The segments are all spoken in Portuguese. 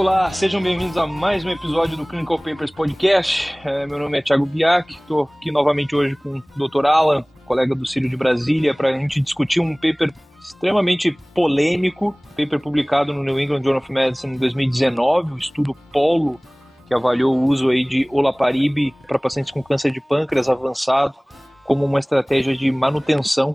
Olá, sejam bem-vindos a mais um episódio do Clinical Papers Podcast. É, meu nome é Thiago Biak, estou aqui novamente hoje com o Dr. Alan, colega do Círio de Brasília, para a gente discutir um paper extremamente polêmico, paper publicado no New England Journal of Medicine em 2019, o estudo Polo, que avaliou o uso aí de olaparib para pacientes com câncer de pâncreas avançado como uma estratégia de manutenção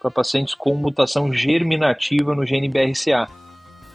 para pacientes com mutação germinativa no gene BRCA.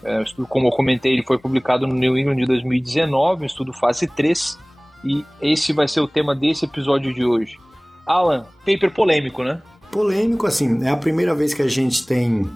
É, o estudo, como eu comentei, ele foi publicado no New England de 2019, um estudo fase 3, e esse vai ser o tema desse episódio de hoje. Alan, paper polêmico, né? Polêmico, assim, é a primeira vez que a gente tem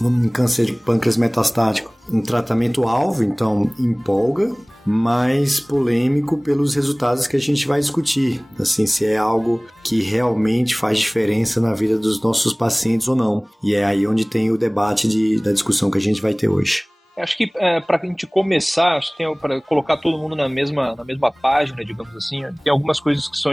um câncer de pâncreas metastático, um tratamento alvo, então empolga, mas polêmico pelos resultados que a gente vai discutir, assim, se é algo que realmente faz diferença na vida dos nossos pacientes ou não. E é aí onde tem o debate de, da discussão que a gente vai ter hoje. Acho que é, para a gente começar, acho que para colocar todo mundo na mesma, na mesma página, digamos assim, tem algumas coisas que são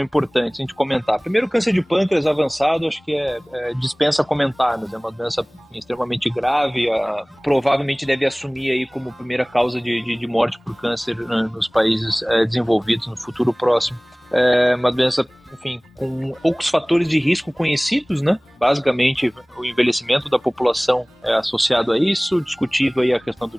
importantes a gente comentar. Primeiro, câncer de pâncreas avançado, acho que é, é dispensa comentários, é uma doença extremamente grave, a, provavelmente deve assumir aí como primeira causa de, de, de morte por câncer né, nos países é, desenvolvidos no futuro próximo é uma doença, enfim, com poucos fatores de risco conhecidos, né? Basicamente, o envelhecimento da população é associado a isso, discutível aí a questão do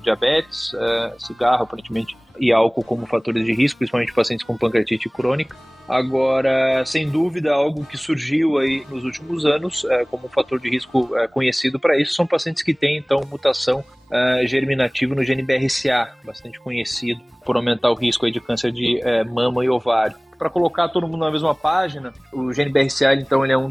diabetes, é, cigarro, aparentemente, e álcool como fatores de risco, principalmente pacientes com pancreatite crônica. Agora, sem dúvida, algo que surgiu aí nos últimos anos é, como um fator de risco é, conhecido para isso são pacientes que têm, então, mutação é, germinativa no gene BRCA, bastante conhecido por aumentar o risco aí de câncer de é, mama e ovário para colocar todo mundo na mesma página, o gene BRCA, então, ele é um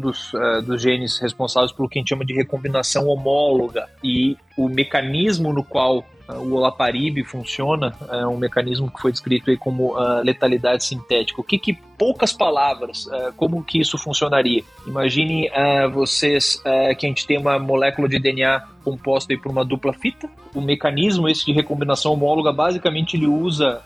dos, uh, dos genes responsáveis pelo que a gente chama de recombinação homóloga. E o mecanismo no qual o olaparib funciona, é um mecanismo que foi descrito aí como uh, letalidade sintética. O que, que poucas palavras, uh, como que isso funcionaria? Imagine uh, vocês que a gente tem uma molécula de DNA composta aí por uma dupla fita. O mecanismo esse de recombinação homóloga, basicamente ele usa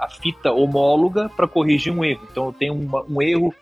a fita homóloga para corrigir um erro. Então eu tenho uma, um erro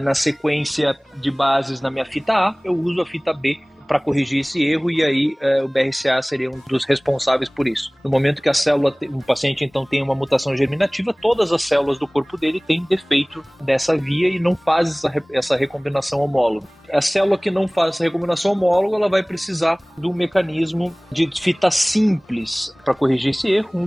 na sequência de bases na minha fita A, eu uso a fita B para corrigir esse erro e aí é, o BRCA seria um dos responsáveis por isso. No momento que a célula, um paciente então tem uma mutação germinativa, todas as células do corpo dele têm defeito dessa via e não faz essa, essa recombinação homóloga. A célula que não faz essa recombinação homóloga, ela vai precisar do mecanismo de fita simples para corrigir esse erro. Um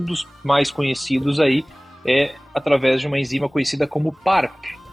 dos mais conhecidos aí é através de uma enzima conhecida como PARP,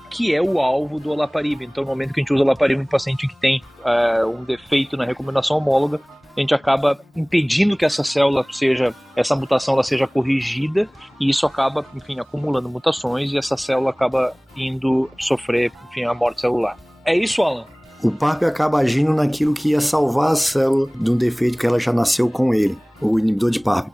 que é o alvo do olaparib. Então, no momento que a gente usa olaparib em um paciente que tem uh, um defeito na recomendação homóloga, a gente acaba impedindo que essa célula seja, essa mutação ela seja corrigida e isso acaba, enfim, acumulando mutações e essa célula acaba indo sofrer, enfim, a morte celular. É isso, Alan? O PARP acaba agindo naquilo que ia salvar a célula de um defeito que ela já nasceu com ele. O inibidor de PARP,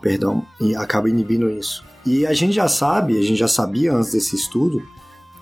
perdão, e acaba inibindo isso. E a gente já sabe, a gente já sabia antes desse estudo,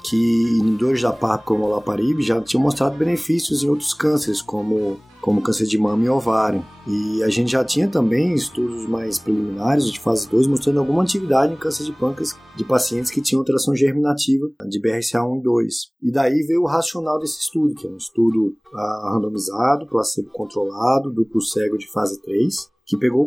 que inibidores da PARP como olaparib já tinham mostrado benefícios em outros cânceres, como, como câncer de mama e ovário. E a gente já tinha também estudos mais preliminares de fase 2 mostrando alguma atividade em câncer de pâncreas de pacientes que tinham alteração germinativa de BRCA1 e 2. E daí veio o racional desse estudo, que é um estudo ah, randomizado, placebo controlado, duplo cego de fase 3, que pegou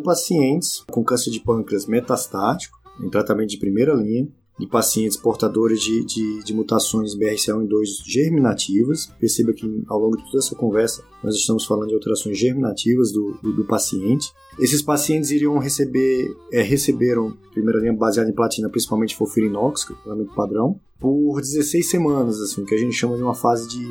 pacientes com câncer de pâncreas metastático, em tratamento de primeira linha, de pacientes portadores de, de, de mutações BRCA1 e 2 germinativas. Perceba que ao longo de toda essa conversa nós estamos falando de alterações germinativas do, do, do paciente. Esses pacientes iriam receber, é, receberam primeira linha baseada em platina, principalmente folfirinox, que é o tratamento padrão, por 16 semanas, assim, que a gente chama de uma fase de,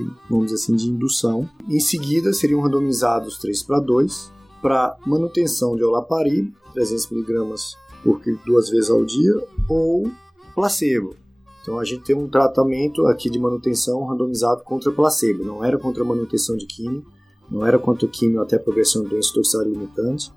vamos dizer assim, de indução. Em seguida, seriam randomizados 3 para 2 para manutenção de olaparib, 300 mg por duas vezes ao dia, ou placebo. Então a gente tem um tratamento aqui de manutenção randomizado contra placebo. Não era contra manutenção de químio, não era contra químio até progressão de doença toxicidade limitante,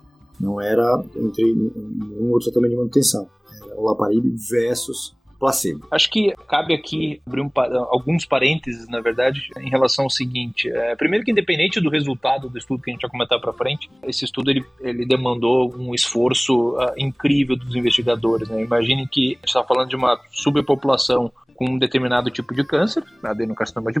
não era entre um outro tratamento de manutenção. Era o laparib versus placebo. Acho que cabe aqui abrir um, alguns parênteses, na verdade, em relação ao seguinte. É, primeiro que independente do resultado do estudo que a gente vai comentar para frente, esse estudo ele, ele demandou um esforço uh, incrível dos investigadores. Né? Imagine que a gente está falando de uma superpopulação com um determinado tipo de câncer, adenocarcinoma de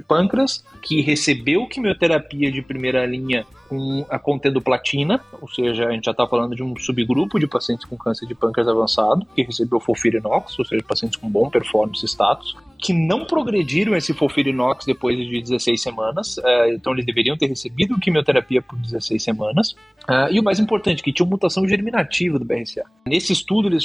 pâncreas, que recebeu quimioterapia de primeira linha com a contendo platina, ou seja, a gente já está falando de um subgrupo de pacientes com câncer de pâncreas avançado, que recebeu FOLFIRINOX, ou seja, pacientes com bom performance status, que não progrediram esse FOLFIRINOX depois de 16 semanas, uh, então eles deveriam ter recebido quimioterapia por 16 semanas, uh, e o mais importante, que tinha mutação germinativa do BRCA. Nesse estudo eles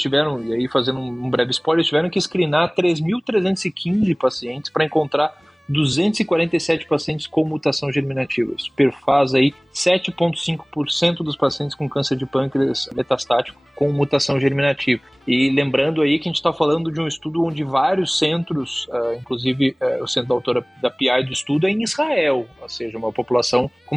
tiveram, e aí fazendo um breve spoiler, tiveram que screenar 3.315 pacientes para encontrar 247 pacientes com mutação germinativa. Isso perfaz aí 7,5% dos pacientes com câncer de pâncreas metastático com mutação germinativa. E lembrando aí que a gente está falando de um estudo onde vários centros, uh, inclusive uh, o centro da autora da PI do estudo é em Israel, ou seja, uma população com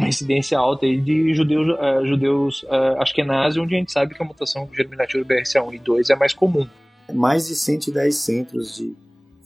uma incidência alta aí de judeus, uh, judeus uh, ashkenazi, onde a gente sabe que a mutação germinativa do BRCA1 e 2 é mais comum. Mais de 110 centros de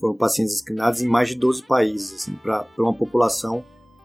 foram pacientes discriminados em mais de 12 países, assim, para uma população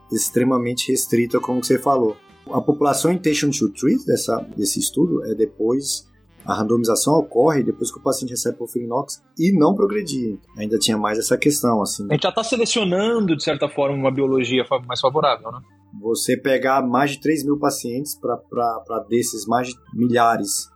extremamente restrita, como você falou. A população intention to treat dessa, desse estudo é depois a randomização ocorre depois que o paciente recebe porfirinox e não progredir. Ainda tinha mais essa questão, assim. A gente já está selecionando, de certa forma, uma biologia mais favorável, né? Você pegar mais de 3 mil pacientes para desses mais de milhares,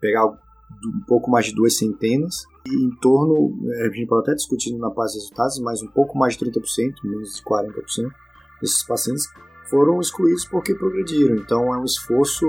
pegar um pouco mais de duas centenas e em torno, é, a gente pode até discutir na parte dos resultados, mas um pouco mais de 30%, menos de 40% desses pacientes foram excluídos porque progrediram. Então é um esforço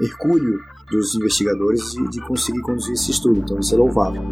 hercúleo dos investigadores de, de conseguir conduzir esse estudo. Então isso é louvável.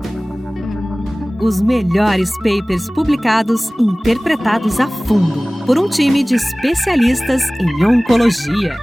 Os melhores papers publicados interpretados a fundo por um time de especialistas em oncologia.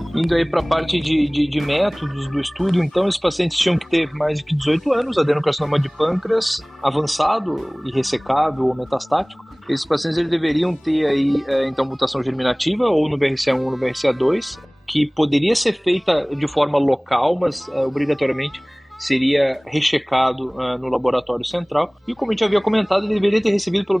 Indo aí para a parte de, de, de, métodos do estudo, então, esses pacientes tinham que ter mais de 18 anos, adenocarcinoma de pâncreas avançado e ressecável ou metastático. Esses pacientes eles deveriam ter aí, é, então, mutação germinativa ou no BRCA1 ou no BRCA2, que poderia ser feita de forma local, mas é, obrigatoriamente seria rechecado uh, no laboratório central. E como a gente havia comentado, ele deveria ter recebido pelo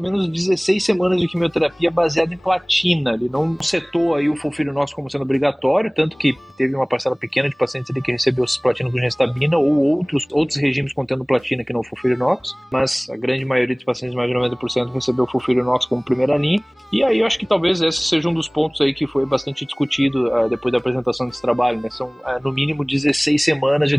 menos 16 semanas de quimioterapia baseada em platina. Ele não setou aí o fulfirinox como sendo obrigatório, tanto que teve uma parcela pequena de pacientes ali que recebeu platina com gestabina ou outros, outros regimes contendo platina que não o fulfirinox, mas a grande maioria dos pacientes, mais de 90%, recebeu o fulfirinox como primeira linha. E aí eu acho que talvez esse seja um dos pontos aí que foi bastante discutido uh, depois da apresentação desse trabalho, né? São uh, no mínimo 16 semanas de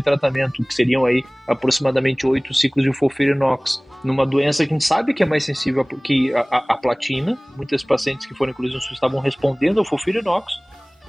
tratamento, que seria seriam aí aproximadamente oito ciclos de FOLFIRINOX numa doença que a gente sabe que é mais sensível que a, a, a platina. Muitos pacientes que foram incluídos estavam respondendo ao FOLFIRINOX.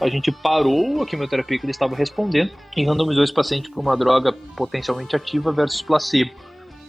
A gente parou a quimioterapia que ele estava respondendo e randomizou esse paciente para uma droga potencialmente ativa versus placebo.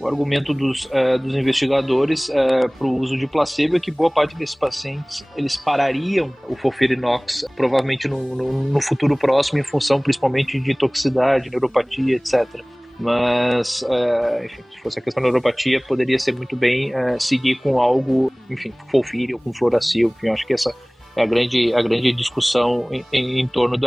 O argumento dos, uh, dos investigadores eh, para o uso de placebo é que boa parte desses pacientes eles parariam o FOLFIRINOX provavelmente no, no, no futuro próximo em função principalmente de toxicidade, neuropatia, etc. Mas, uh, enfim, se fosse a questão da neuropatia, poderia ser muito bem uh, seguir com algo, enfim, Folfiri ou com Floracil. Enfim, acho que essa é a grande, a grande discussão em, em, em torno do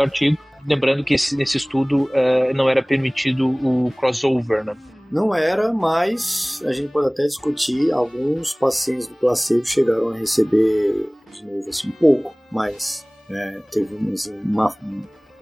artigo. Lembrando que esse, nesse estudo uh, não era permitido o crossover, né? Não era, mas a gente pode até discutir. Alguns pacientes do placebo chegaram a receber, de novo, assim, um pouco, mas é, teve uma,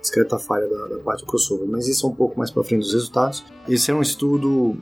discreta falha da, da parte do crossover, mas isso é um pouco mais para frente dos resultados. Esse era um estudo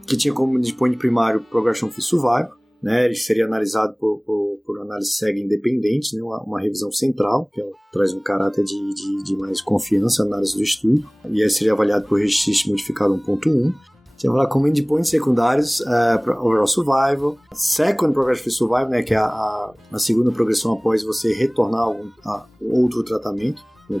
que tinha como endpoint primário progression free survival, né? Ele seria analisado por, por, por análise cega independente, né? Uma, uma, revisão central, que é, traz um caráter de, de, de, mais confiança na análise do estudo, e aí seria avaliado por registro modificado 1.1. Tinha lá como endpoints secundários uh, overall survival, second progression free survival, né, que é a, a, a segunda progressão após você retornar a outro tratamento no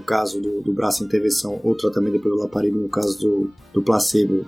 caso do, do braço intervenção, ou tratamento depois do laparino, no caso do, do placebo,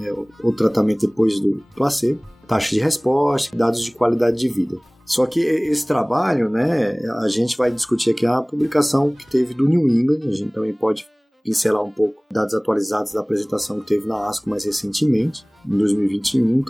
é, ou tratamento depois do placebo, taxa de resposta, dados de qualidade de vida. Só que esse trabalho, né, a gente vai discutir aqui a publicação que teve do New England, a gente também pode pincelar um pouco dados atualizados da apresentação que teve na ASCO mais recentemente, em 2021,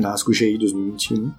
na ASCO GI 2021.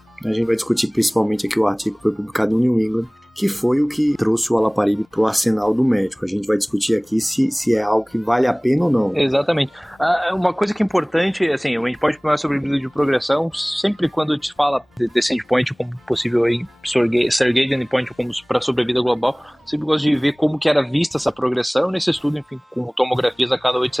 A gente vai discutir principalmente aqui o artigo que foi publicado no New England, que foi o que trouxe o Alaparibe para o arsenal do médico. A gente vai discutir aqui se, se é algo que vale a pena ou não. Exatamente. Ah, uma coisa que é importante, assim, a gente pode falar sobre vídeo de progressão, sempre quando te fala de descent point como possível aí, surrogate endpoint como para sobrevida global, sempre gosto de ver como que era vista essa progressão nesse estudo, enfim, com tomografias a cada oito,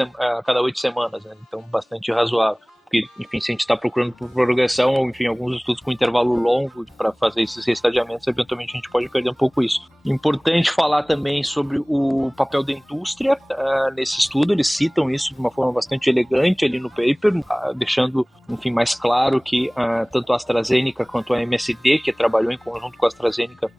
a cada oito semanas, né? então bastante razoável porque, enfim, se a gente está procurando por progressão, ou enfim, alguns estudos com intervalo longo para fazer esses restadiamentos, eventualmente a gente pode perder um pouco isso. Importante falar também sobre o papel da indústria uh, nesse estudo, eles citam isso de uma forma bastante elegante ali no paper, uh, deixando, enfim, mais claro que uh, tanto a AstraZeneca quanto a MSD, que trabalhou em conjunto com a AstraZeneca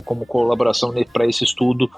como colaboração para esse estudo,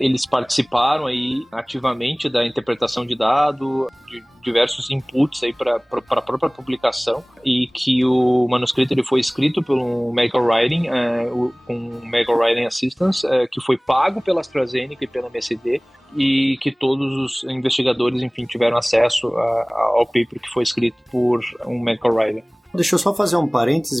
eles participaram aí ativamente da interpretação de dado, de diversos inputs aí para a própria publicação e que o manuscrito ele foi escrito pelo Medical Writing, é, com Medical Writing Assistance, é, que foi pago pela AstraZeneca e pela MSD e que todos os investigadores, enfim, tiveram acesso a, ao paper que foi escrito por um Medical Writing. Deixa eu só fazer um parênteses,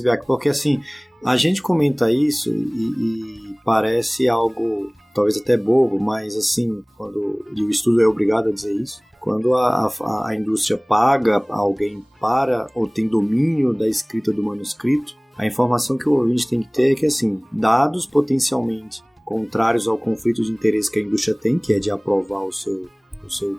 Biak, porque assim, a gente comenta isso e, e parece algo talvez até bobo, mas assim, quando e o estudo é obrigado a dizer isso, quando a, a, a indústria paga alguém para ou tem domínio da escrita do manuscrito, a informação que o ouvinte tem que ter é que, assim, dados potencialmente contrários ao conflito de interesse que a indústria tem, que é de aprovar o seu, o seu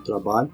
trabalho,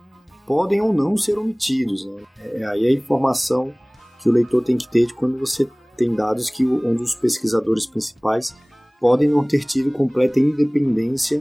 podem ou não ser omitidos. Né? É aí a informação que o leitor tem que ter de quando você tem dados que um dos pesquisadores principais podem não ter tido completa independência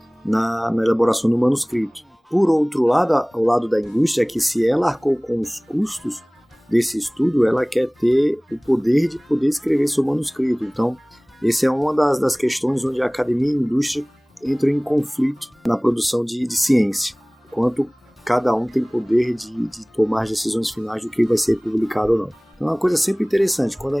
na, na elaboração do manuscrito. Por outro lado, ao lado da indústria, é que se ela arcou com os custos desse estudo, ela quer ter o poder de poder escrever seu manuscrito. Então, essa é uma das, das questões onde a academia e a indústria entram em conflito na produção de, de ciência. Quanto cada um tem poder de, de tomar as decisões finais do que vai ser publicado ou não. Então, é uma coisa sempre interessante. Quando a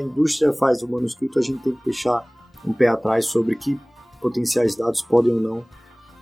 indústria faz o manuscrito, a gente tem que deixar um pé atrás sobre que potenciais dados podem ou não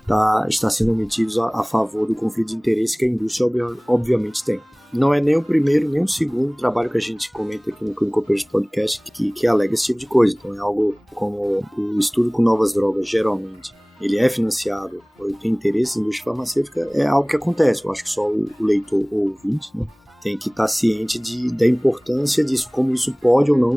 tá, está sendo omitidos a, a, favor do conflito de interesse que a indústria obviamente tem. Não é nem o primeiro nem o segundo trabalho que a gente comenta aqui no Clinical Papers Podcast que, que alega esse tipo de coisa. Então é algo como o estudo com novas drogas, geralmente, ele é financiado ou tem interesse na indústria farmacêutica, é algo que acontece. Eu acho que só o, leitor ou o ouvinte né, tem que estar tá ciente de, da importância disso, como isso pode ou não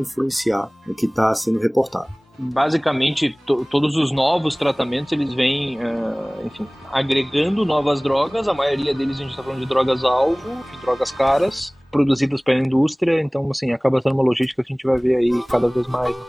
influenciar no que está sendo reportado basicamente to, todos os novos tratamentos eles vêm, uh, enfim, agregando novas drogas. A maioria deles a gente está falando de drogas alvo, de drogas caras, produzidas pela indústria. Então, assim, acaba sendo uma logística que a gente vai ver aí cada vez mais. Né?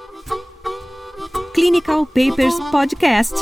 Clinical Papers Podcast.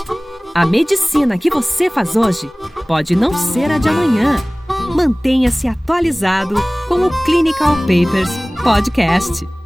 A medicina que você faz hoje pode não ser a de amanhã. Mantenha-se atualizado com o Clinical Papers Podcast.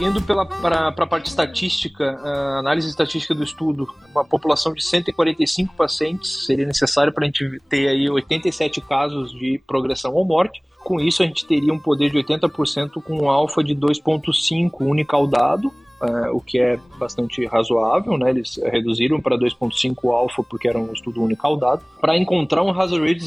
Indo para a parte estatística, a análise estatística do estudo, uma população de 145 pacientes seria necessário para a gente ter aí 87 casos de progressão ou morte. Com isso, a gente teria um poder de 80% com um alfa de 2,5 unicaudado, Uh, o que é bastante razoável, né? Eles reduziram para 2.5 alfa porque era um estudo unicaudado, para encontrar um hazard rate de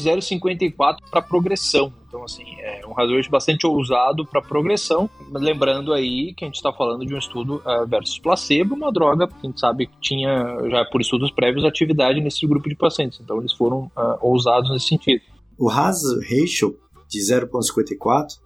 0.54 para progressão. Então, assim, é um hazard rate bastante ousado para progressão. Lembrando aí que a gente está falando de um estudo uh, versus placebo, uma droga que a gente sabe que tinha, já por estudos prévios, atividade nesse grupo de pacientes. Então, eles foram uh, ousados nesse sentido. O hazard ratio de 0.54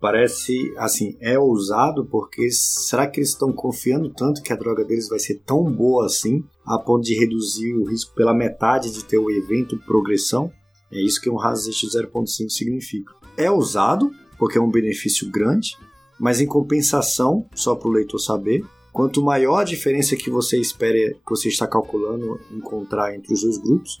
parece assim, é ousado porque será que eles estão confiando tanto que a droga deles vai ser tão boa assim, a ponto de reduzir o risco pela metade de ter o evento progressão? É isso que um hazard 0.5 significa. É ousado porque é um benefício grande, mas em compensação, só para o leitor saber, quanto maior a diferença que você espera, que você está calculando encontrar entre os dois grupos,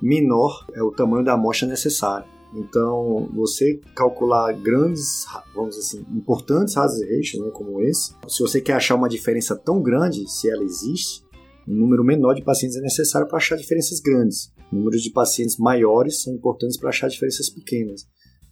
menor é o tamanho da amostra necessária. Então, você calcular grandes, vamos dizer assim, importantes hazard ratios, né, como esse, se você quer achar uma diferença tão grande, se ela existe, um número menor de pacientes é necessário para achar diferenças grandes. Números de pacientes maiores são importantes para achar diferenças pequenas.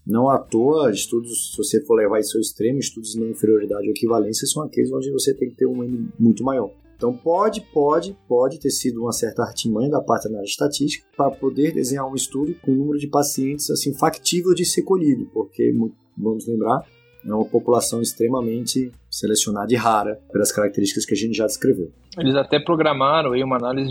Não à toa, estudos, se você for levar isso ao extremo, estudos de inferioridade ou equivalência são aqueles onde você tem que ter um N muito maior. Então pode, pode, pode ter sido uma certa artimanha da parte da análise estatística para poder desenhar um estudo com um número de pacientes assim factível de ser colhido, porque vamos lembrar é uma população extremamente selecionada e rara pelas características que a gente já descreveu. Eles até programaram aí uma análise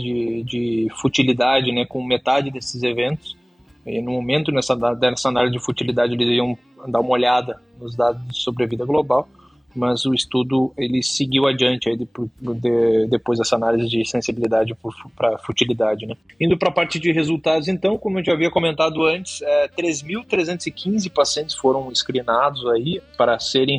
de, de futilidade né, com metade desses eventos. E no momento nessa, nessa análise de futilidade eles iam dar uma olhada nos dados de sobrevida global mas o estudo ele seguiu adiante aí depois, de, depois dessa análise de sensibilidade para futilidade. Né? Indo para a parte de resultados, então, como eu já havia comentado antes, é, 3.315 pacientes foram screenados aí para serem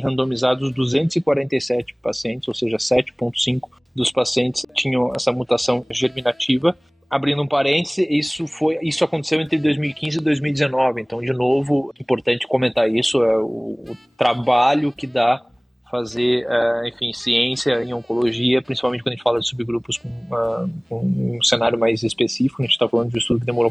randomizados 247 pacientes, ou seja, 7,5 dos pacientes tinham essa mutação germinativa abrindo um parêntese, isso foi, isso aconteceu entre 2015 e 2019. Então, de novo, importante comentar isso é o, o trabalho que dá fazer, uh, enfim, ciência em oncologia, principalmente quando a gente fala de subgrupos com, uh, com um cenário mais específico. A gente está falando de um estudo que demorou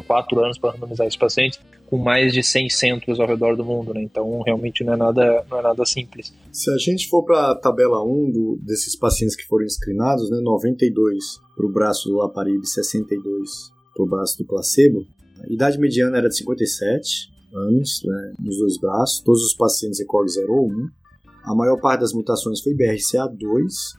quatro anos para randomizar esses pacientes, com mais de 100 centros ao redor do mundo, né? Então, realmente não é nada, não é nada simples. Se a gente for para a tabela 1 do, desses pacientes que foram screenados, né, 92 para o braço do Aparib, 62 para o braço do placebo, a idade mediana era de 57 anos, né, nos dois braços, todos os pacientes ECOG 0 ou 1, a maior parte das mutações foi BRCA2,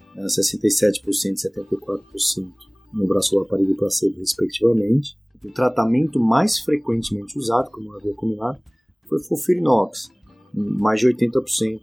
né, 67% e 74% no braço aparelho e placebo, respectivamente. O tratamento mais frequentemente usado, como eu havia combinado, foi Fulfirinox, mais de 80%.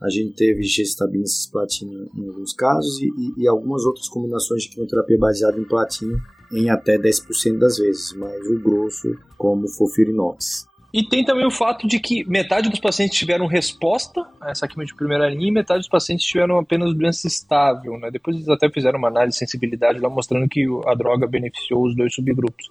A gente teve gestabina cisplatina em alguns casos e, e, e, algumas outras combinações de quimioterapia baseada em platina em até 10% das vezes, mas o grosso como Fulfirinox. E tem também o fato de que metade dos pacientes tiveram resposta a essa quimio de primeira linha e metade dos pacientes tiveram apenas doença estável. Né? Depois eles até fizeram uma análise de sensibilidade lá mostrando que a droga beneficiou os dois subgrupos.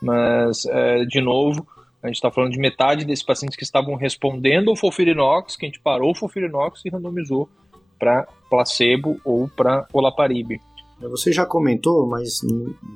Mas, é, de novo, a gente está falando de metade desses pacientes que estavam respondendo ao Fofirinox, que a gente parou o Fofirinox e randomizou para placebo ou para olaparib. Você já comentou, mas,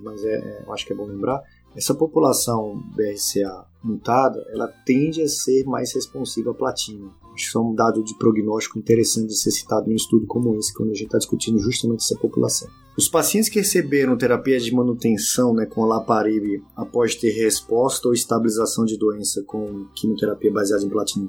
mas é, é, acho que é bom lembrar, essa população BRCA mutada, ela tende a ser mais responsiva à platina. Acho que é um dado de prognóstico interessante de ser citado em um estudo como esse, quando a gente está discutindo justamente essa população. Os pacientes que receberam terapia de manutenção né, com laparib após ter resposta ou estabilização de doença com quimioterapia baseada em platina,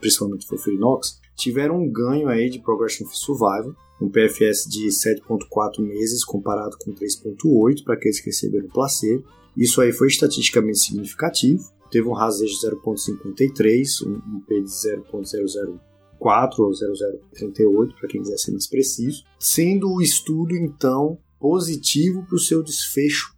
principalmente Fofirinox, tiveram um ganho aí de progression survival, um PFS de 7.4 meses comparado com 3.8 para aqueles que receberam placebo, isso aí foi estatisticamente significativo. Teve um RAS de 0.53, um, P de 0.004 ou 0.038, para quem quiser ser mais preciso, sendo o estudo, então, positivo para o seu desfecho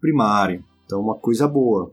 primário. Então, uma coisa boa.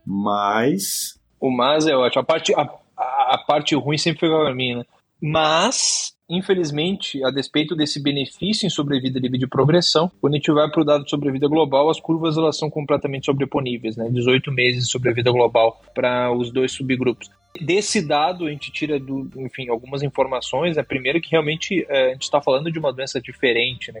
Mas. O mas é ótimo. A parte, a, a parte ruim sempre foi para mim, né? Mas Infelizmente, a despeito desse benefício em sobrevida livre de progressão, quando a gente vai para o dado de sobrevida global, as curvas elas são completamente sobreponíveis, né? 18 meses de sobrevida global para os dois subgrupos. Desse dado, a gente tira, do, enfim, algumas informações. Né? Primeiro que realmente é, a gente está falando de uma doença diferente, né?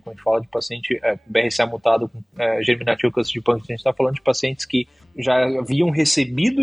Quando a gente fala de paciente é, BRCA mutado com é, germinativo câncer de pâncreas, a gente está falando de pacientes que já haviam recebido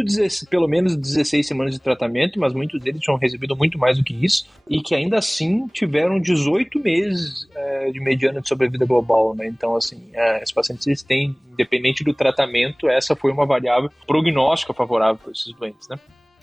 pelo menos 16 semanas de tratamento, mas muitos deles tinham recebido muito mais do que isso, e que ainda assim tiveram 18 meses é, de mediana de sobrevida global, né? Então, assim, é, esses pacientes têm, independente do tratamento, essa foi uma variável prognóstica favorável para esses doentes, né?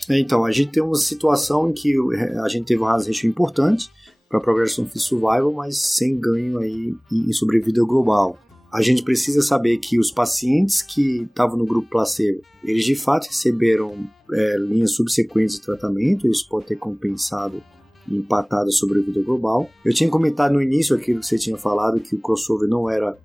É, então, a gente tem uma situação em que a gente teve um hazard importante para progression free survival, mas sem ganho aí em sobrevida global. A gente precisa saber que os pacientes que estavam no grupo placebo, eles de fato receberam é, linhas subsequentes de tratamento, isso pode ter compensado e empatado a sobrevida global. Eu tinha comentado no início aquilo que você tinha falado, que o crossover não era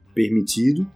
permitido,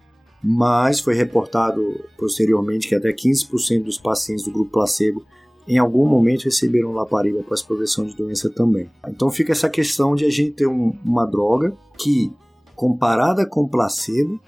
mas foi reportado posteriormente que até 15% dos pacientes do grupo placebo em algum momento receberam lapariga após progressão de doença também. Então fica essa questão de a gente ter um, uma droga que, comparada com placebo,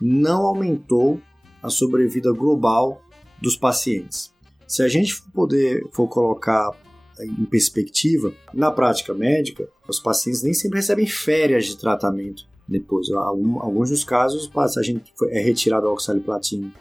não aumentou a sobrevida global dos pacientes. Se a gente for poder for colocar em perspectiva, na prática médica, os pacientes nem sempre recebem férias de tratamento depois. Alguns dos casos, a gente é retirado a oxaliplatina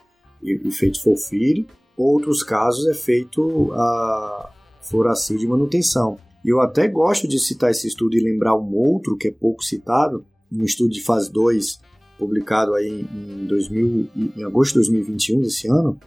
e feito folfire, outros casos é feito a fluoracil de manutenção. E eu até gosto de citar esse estudo e lembrar um outro que é pouco citado, um estudo de fase 2, publicado aí em, 2000, em agosto de 2021 desse ano,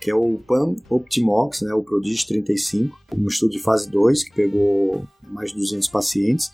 que é o PAN Optimox, né, o Prodigy 35, um estudo de fase 2 que pegou mais de 200 pacientes,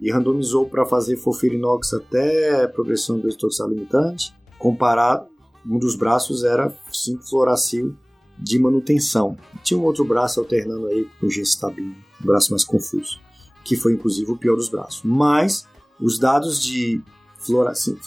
e randomizou para fazer fofirinox até progressão do estoxal limitante, comparar um dos braços era 5-fluoracil de manutenção. Tinha um outro braço alternando aí com o gestabilo, um braço mais confuso, que foi inclusive o pior dos braços. Mas os dados de fluoracil,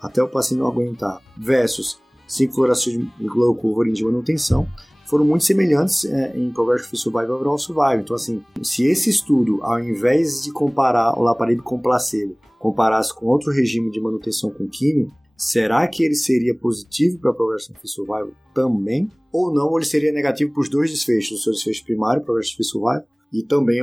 até o paciente não aguentar versus 5-fluoracil de glucovorin de manutenção foram muito semelhantes é, em Progressive Survival Overall Survival. Então, assim, se esse estudo, ao invés de comparar o Laparib com placebo, comparasse com outro regime de manutenção com químio, será que ele seria positivo para Progressive Survival também? Ou não, ou ele seria negativo para os dois desfechos, o seu desfecho primário, Progressive Survival, e também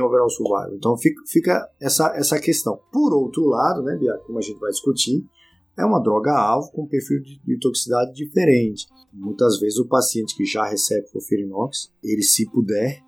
Overall Survival. Então fica, fica essa, essa questão. Por outro lado, né, Bia, como a gente vai discutir, é uma droga-alvo com perfil de, de, toxicidade diferente. Muitas vezes o paciente que já recebe Fofirinox, ele se puder,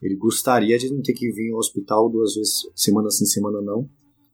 ele gostaria de não ter que vir ao hospital duas vezes, semana sim, semana não,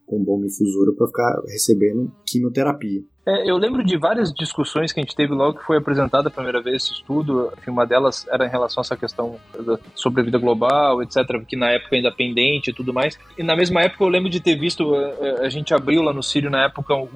com bomba infusora para ficar recebendo quimioterapia. É, eu lembro de várias discussões que a gente teve logo que foi apresentado a primeira vez esse estudo. Uma delas era em relação a essa questão da sobrevida global, etc., que na época ainda pendente e tudo mais. E na mesma época eu lembro de ter visto, é, é, a gente abriu lá no Sírio na época o,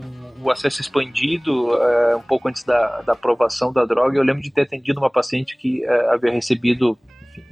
o acesso expandido, um pouco antes da, da aprovação da droga. Eu lembro de ter atendido uma paciente que havia recebido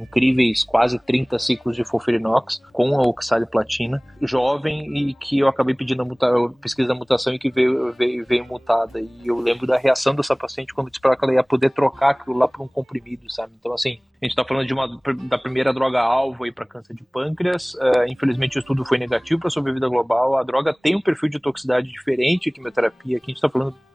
incríveis quase 30 ciclos de fofirinox com a oxaliplatina, jovem e que eu acabei pedindo a, muta, a pesquisa da mutação e que veio, veio, veio mutada. E eu lembro da reação dessa paciente quando disse para que ela ia poder trocar aquilo lá por um comprimido, sabe? Então, assim, a gente está falando de uma, da primeira droga-alvo aí para câncer de pâncreas. Uh, infelizmente, o estudo foi negativo para sobrevida global. A droga tem um perfil de toxicidade diferente, quimioterapia. Aqui a gente está falando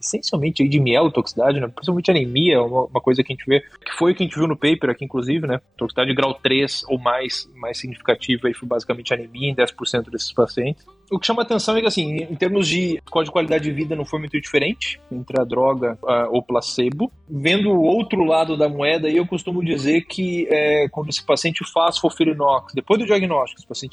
essencialmente aí de mielotoxicidade, né? principalmente anemia, uma, uma, coisa que a gente vê, que foi o que a gente viu no paper aqui, inclusive, né? Toxicidade grau 3 ou mais, mais significativa, aí foi basicamente anemia em 10% desses pacientes. O que chama atenção é que, assim, em termos de código de qualidade de vida, não foi muito diferente entre a droga uh, ou placebo. Vendo o outro lado da moeda, eu costumo dizer que é, quando esse paciente faz fofirinox, depois do diagnóstico, esse paciente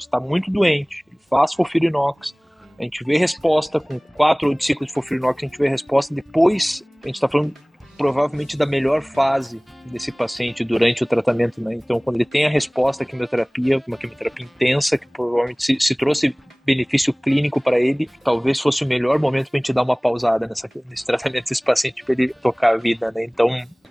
está muito doente, ele faz fofirinox, a gente vê resposta com quatro ou oito ciclos de fofirinox, a gente vê resposta. Depois, a gente está falando provavelmente da melhor fase desse paciente durante o tratamento, né? Então, quando ele tem a resposta à quimioterapia, uma quimioterapia intensa, que provavelmente se, se trouxe benefício clínico para ele, talvez fosse o melhor momento para a gente dar uma pausada nessa, nesse tratamento desse paciente para ele tocar a vida, né? Então,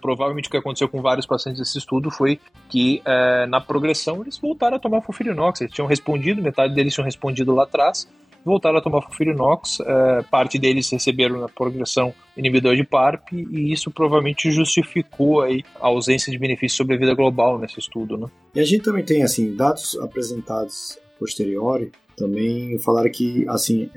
provavelmente o que aconteceu com vários pacientes desse estudo foi que é, na progressão eles voltaram a tomar fofirinox, eles tinham respondido, metade deles tinham respondido lá atrás, voltaram a tomar Furinox. É, parte deles receberam na progressão inibidor de PARP e isso provavelmente justificou aí a ausência de benefício sobre a vida global nesse estudo, né? E a gente também tem assim dados apresentados posteriori também falaram que assim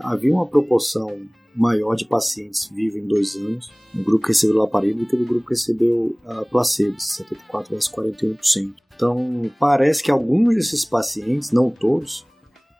havia uma proporção maior de pacientes vivos em dois anos no grupo que recebeu laparib do que no grupo que recebeu a placebo, 74 vezes 41%. Então parece que alguns desses pacientes, não todos,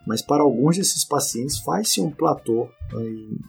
mas para alguns desses pacientes faz-se um platô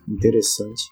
interessante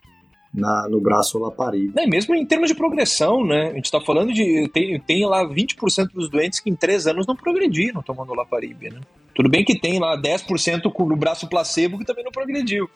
na, no braço laparídeo. É, mesmo em termos de progressão, né? A gente está falando de. Tem, tem lá 20% dos doentes que em 3 anos não progrediram tomando laparib, né? Tudo bem que tem lá 10% no braço placebo que também não progrediu.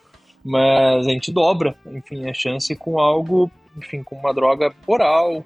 Mas a gente dobra, enfim, a chance com algo, enfim, com uma droga oral,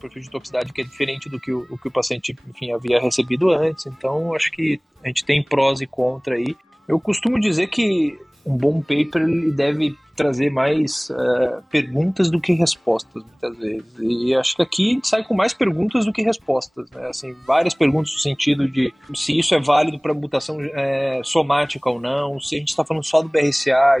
perfil de toxicidade que é diferente do que o, o que o paciente, enfim, havia recebido antes. Então, acho que a gente tem prós e contra aí. Eu costumo dizer que um bom paper ele deve trazer mais uh, perguntas do que respostas, muitas vezes. E acho que aqui a gente sai com mais perguntas do que respostas, né? Assim, várias perguntas no sentido de se isso é válido para mutação é, somática ou não, se a gente está falando só do BRCA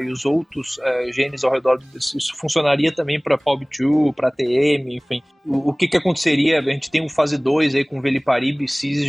e os outros é, genes ao redor, isso funcionaria também para POB2, para TM, enfim. O, o, que, que aconteceria? A gente tem um fase 2 aí com Veliparib, Cis e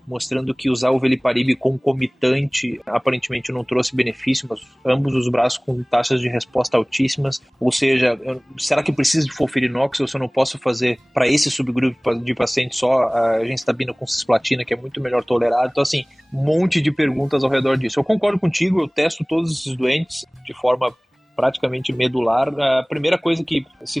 mostrando que usar o Veliparib concomitante aparentemente não trouxe benefício, mas ambos os braços com taxas de resposta altíssimas. Ou seja, será que precisa de Folfirinox ou se eu não posso fazer para esse subgrupo de pacientes só a gencitabina com cisplatina, que é muito melhor tolerado? Então, assim, um monte de perguntas ao redor disso. Eu concordo contigo, eu testo todos esses doentes de forma praticamente medular. A primeira coisa que se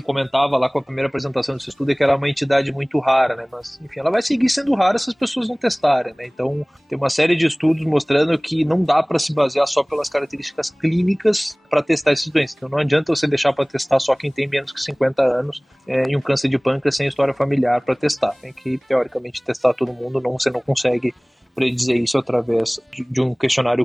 comentava lá com a primeira apresentação desse estudo é que era uma entidade muito rara, né? Mas, enfim, ela vai seguir sendo rara se as pessoas não testarem, né? Então, tem uma série de estudos mostrando que não dá para se basear só pelas características clínicas para testar esses doentes. Então, não adianta você deixar para testar só quem tem menos que 50 anos é, em um câncer de pâncreas sem história familiar para testar. Tem que, teoricamente, testar todo mundo, não você não consegue predizer isso através de, de um questionário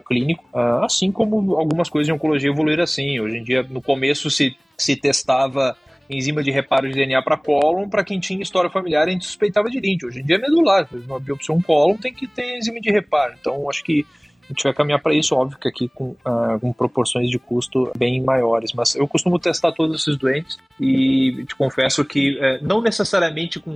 clínico, uh, assim como algumas coisas em oncologia evoluíram assim. Hoje em dia, no começo se, se testava enzima de reparo de DNA para cólon, para quem tinha história familiar, a gente suspeitava de linte. Hoje em dia é medular, uma biopsia um cólon tem que ter enzima de reparo. Então, acho que a gente vai caminhar para isso, óbvio que aqui com, uh, com, proporções de custo bem maiores, mas eu costumo testar todos esses doentes e te confesso que uh, não necessariamente com,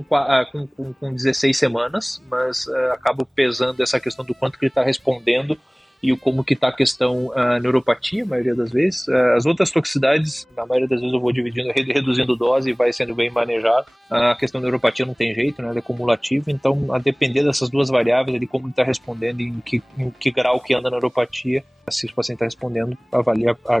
uh, com, com, com 16 semanas, mas uh, acabo pesando essa questão do quanto que ele está respondendo e como que está a questão a neuropatia, a maioria das vezes. As outras toxicidades, na maioria das vezes eu vou dividindo, reduzindo dose e vai sendo bem manejado. A questão da neuropatia não tem jeito, né? ela é cumulativa, então a depender dessas duas variáveis, de como está respondendo em que, em que grau que anda a neuropatia, se o paciente está respondendo, avalia a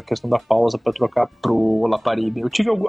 questão da pausa para trocar para o olaparib. Eu tive algum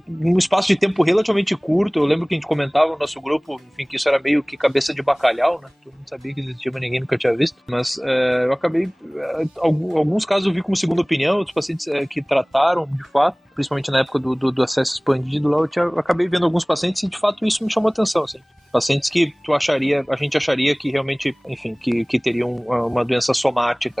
num espaço de tempo relativamente curto, eu lembro que a gente comentava no nosso grupo, enfim, que isso era meio que cabeça de bacalhau, né? Todo mundo sabia que existia, mas ninguém nunca tinha visto. Mas é, eu acabei. É, alguns casos eu vi como segunda opinião, outros pacientes é, que trataram de fato, principalmente na época do, do, do acesso expandido lá, eu, tinha, eu, acabei vendo alguns pacientes e de fato isso me chamou atenção. Assim. Pacientes que tu acharia, a gente acharia que realmente, enfim, que, que teriam uma doença somática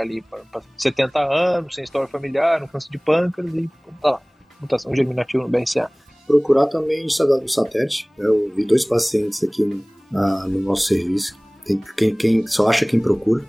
ali, para 70 anos, sem história familiar, um câncer de pâncreas e tá lá mutação germinativa no BRCA. Procurar também estudar do satélite. Eu vi dois pacientes aqui no, na, no nosso serviço. Tem, quem, quem só acha quem procura.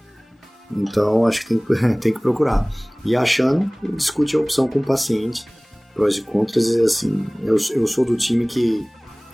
Então acho que tem, tem que procurar. E achando, discute a opção com o paciente, prós e contras. E assim, eu, eu sou do time que,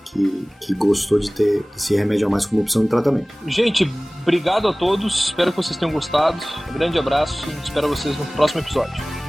que, que, gostou de ter esse remédio a mais como opção de tratamento. Gente, obrigado a todos. Espero que vocês tenham gostado. Um grande abraço e espero vocês no próximo episódio.